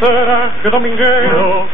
traje dominguero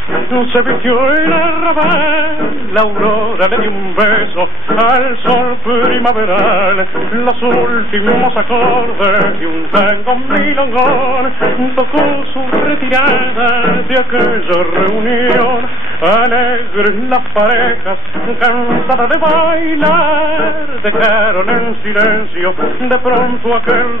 se vistió en arrabal. La aurora le dio un beso al sol primaveral. Los últimos acordes de un tango milongón tocó su retirada de aquella reunión. Alegres las parejas, cansadas de bailar, dejaron en silencio de pronto aquel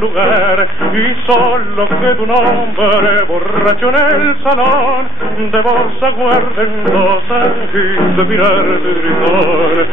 lugar y solo quedó un hombre borracho en el salón de bolsa guardendosa y de mirar de gritón.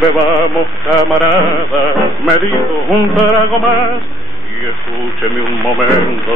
Bebamos camarada, me dijo un trago más y escúcheme un momento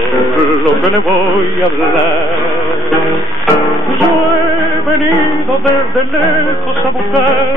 lo que le voy a hablar. Venido desde lejos a buscar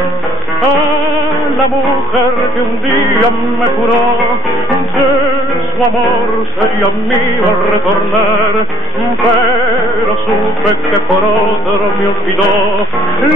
a la mujer que un día me juró que su amor sería mío al retornar, pero supe que por otro me olvidó.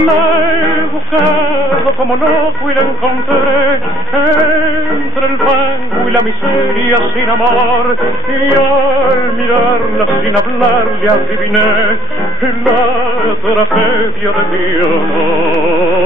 La he buscado como loco y la encontré entre el fango y la miseria sin amor, y al mirarla sin hablar le adiviné la tragedia de mi amor.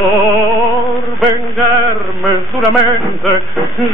Duramente,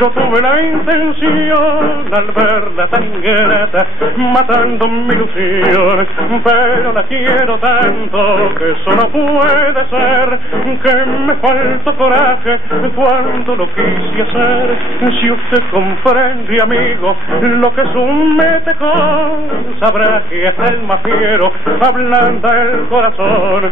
yo tuve la intención al verla tan ingrata, matando mi ilusión, pero la quiero tanto que eso no puede ser, que me falta coraje cuando lo quise hacer. Si usted comprende, amigo, lo que es un metecón, sabrá que hasta el más fiero ablanda el corazón,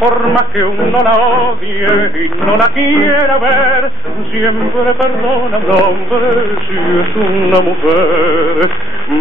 por más que uno la odie y no la quiera ver, siempre perdona un hombre si es una mujer.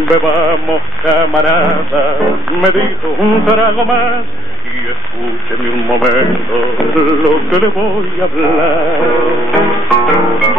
Bebamos, camarada, me dijo un trago más y escúcheme un momento lo que le voy a hablar.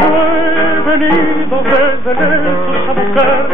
Yo he venido desde lejos a buscar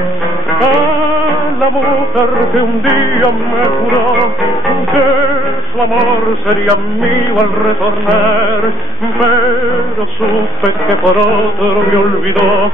a la mujer que un día me juró amor sería mío al retornar, pero supe que por otro me olvidó.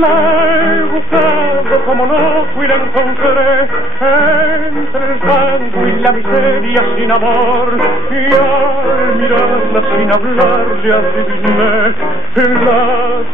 La he buscado como loco y la encontré entre el fango y la miseria sin amor, y al mirarla sin hablar le adiviné la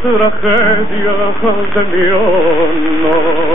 tragedia de mi honor.